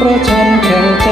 เพราะฉันแข็งใจ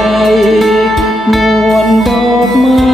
นวลดอกไม้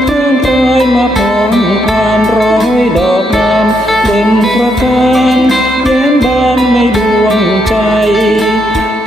เพื่อนรายมาพร้องผ่านร้อยดอกนามเด่นประการเย้มบานในดวงใจ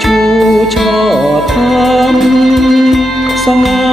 ชูช่อทำสง่า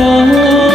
งา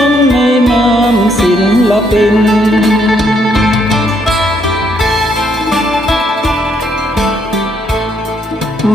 มในนามศิลปิน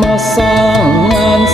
มาสร้าง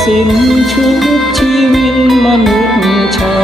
งานศิลป์ชุบชีวิตมนุษย์ชา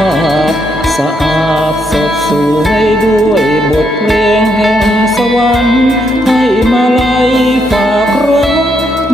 ติสะอาดสดสวยด้วยบทเพลงแห่งสวรรค์ให้มาลัยฝากรัก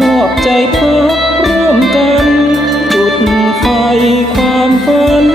มอบใจพักร่วมกัน จุดไฟความฝัน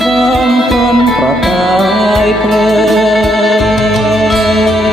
ทางกันประกายเพลิ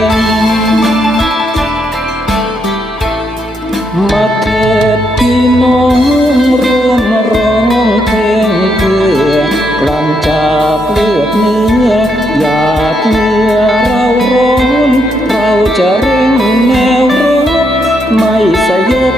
งมาเถิดพี่น้อง จากเลือดเนื้อหยาดเนื้อเราร้อนเราจะเร่งแนวรบไม่สยบ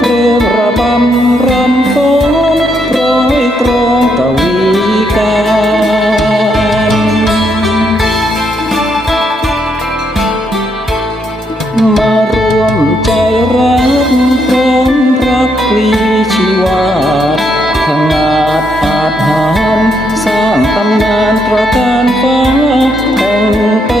ำนานตระการฟ้าแห่ง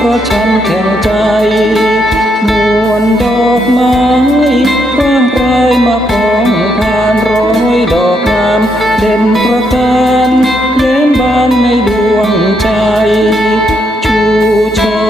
เพราะฉันแข็งใจมวนดอกไม้ร่างกายมาพร้อมทานร้อยดอกงาม เด่นประการเย็มบานในดวงใจ ชูช่อ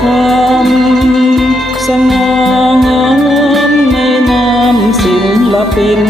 ทำสง่างามในนามศิลปิน